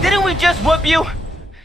Didn't we just whoop you?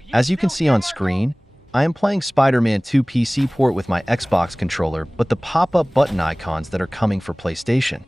you As you can see on screen, I am playing Spider-Man 2 PC port with my Xbox controller, but the pop-up button icons that are coming for PlayStation.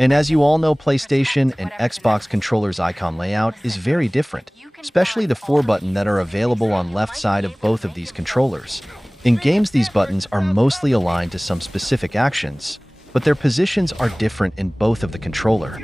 And as you all know, PlayStation and Xbox controllers icon layout is very different, especially the four button that are available on left side of both of these controllers. In games, these buttons are mostly aligned to some specific actions, but their positions are different in both of the controller.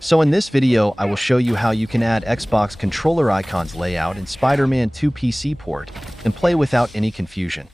So in this video, I will show you how you can add Xbox controller icons layout in Spider-Man 2 PC port and play without any confusion.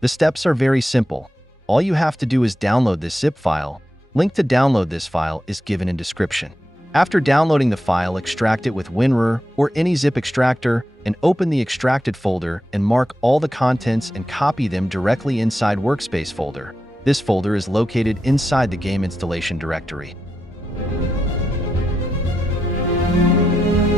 The steps are very simple. All you have to do is download this zip file. Link to download this file is given in description. After downloading the file, extract it with WinRAR or any zip extractor and open the extracted folder and mark all the contents and copy them directly inside Workspace folder. This folder is located inside the game installation directory.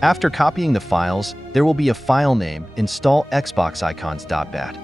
After copying the files, there will be a file name, install xboxicons.bat.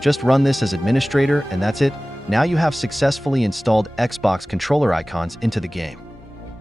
Just run this as administrator and that's it. Now you have successfully installed Xbox controller icons into the game.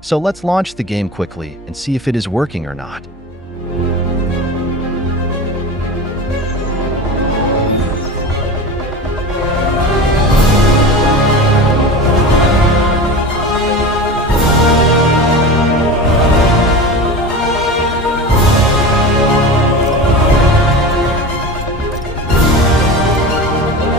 So let's launch the game quickly and see if it is working or not.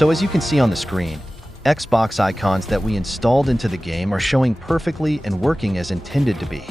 So as you can see on the screen, Xbox icons that we installed into the game are showing perfectly and working as intended to be.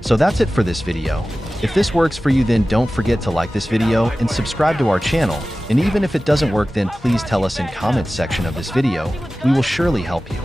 So that's it for this video. If this works for you then don't forget to like this video and subscribe to our channel. And even if it doesn't work then please tell us in comments section of this video. We will surely help you.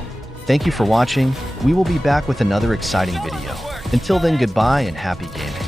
Thank you for watching. We will be back with another exciting video. Until then goodbye and happy gaming.